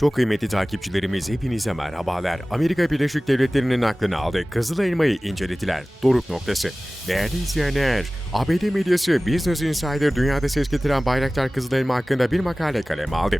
Çok kıymetli takipçilerimiz hepinize merhabalar. Amerika Birleşik Devletleri'nin aklını aldı. Kızıl elmayı incelediler. Doruk noktası. Değerli izleyenler, ABD medyası Business Insider dünyada ses getiren Bayraktar Kızıl Elma hakkında bir makale kaleme aldı.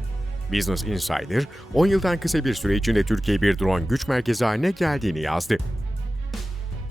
Business Insider, 10 yıldan kısa bir süre içinde Türkiye bir drone güç merkezi haline geldiğini yazdı.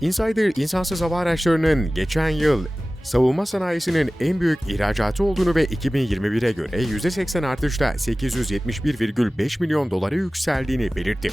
Insider, insansız hava araçlarının geçen yıl savunma sanayisinin en büyük ihracatı olduğunu ve 2021'e göre %80 artışla 871,5 milyon dolara yükseldiğini belirtti.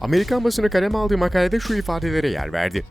Amerikan basını kaleme aldığı makalede şu ifadelere yer verdi.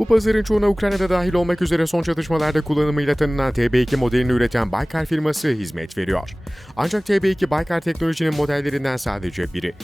Bu pazarın çoğuna Ukrayna'da dahil olmak üzere son çatışmalarda kullanımıyla tanınan TB2 modelini üreten Baykar firması hizmet veriyor. Ancak TB2 Baykar teknolojinin modellerinden sadece biri.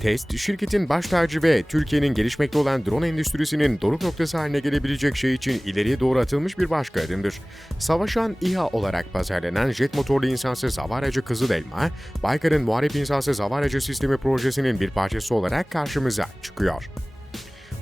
Test, şirketin baş tacı ve Türkiye'nin gelişmekte olan drone endüstrisinin doruk noktası haline gelebilecek şey için ileriye doğru atılmış bir başka adımdır. Savaşan İHA olarak pazarlanan jet motorlu insansız hava aracı Kızıl Elma, Baykar'ın Muharip İnsansız Hava Aracı Sistemi projesinin bir parçası olarak karşımıza çıkıyor.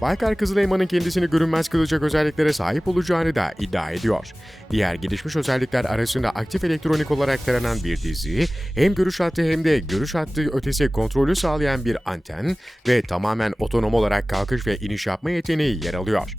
Baykar Kızıl Elma'nın kendisini görünmez kılacak özelliklere sahip olacağını da iddia ediyor. Diğer gelişmiş özellikler arasında aktif elektronik olarak taranan bir dizi, hem görüş hattı hem de görüş hattı ötesi kontrolü sağlayan bir anten ve tamamen otonom olarak kalkış ve iniş yapma yeteneği yer alıyor.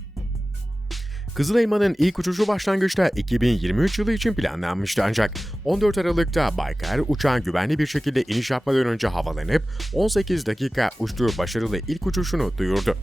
Kızıl Elma'nın ilk uçuşu başlangıçta 2023 yılı için planlanmıştı ancak 14 Aralık'ta Baykar uçağın güvenli bir şekilde iniş yapmadan önce havalanıp 18 dakika uçtuğu başarılı ilk uçuşunu duyurdu.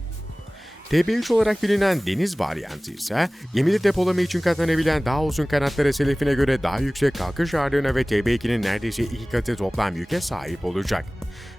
TB3 olarak bilinen deniz varyantı ise gemide depolama için katlanabilen daha uzun kanatlara selefine göre daha yüksek kalkış ağırlığına ve TB2'nin neredeyse iki katı toplam yüke sahip olacak.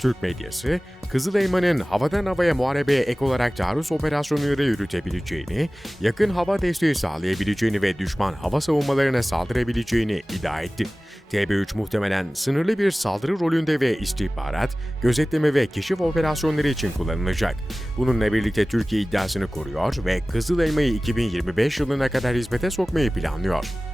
Türk medyası, Kızıl Elma'nın havadan havaya muharebeye ek olarak taarruz operasyonları yürütebileceğini, yakın hava desteği sağlayabileceğini ve düşman hava savunmalarına saldırabileceğini iddia etti. TB3 muhtemelen sınırlı bir saldırı rolünde ve istihbarat, gözetleme ve keşif operasyonları için kullanılacak. Bununla birlikte Türkiye iddiasını koruyor ve Kızıl Elma'yı 2025 yılına kadar hizmete sokmayı planlıyor.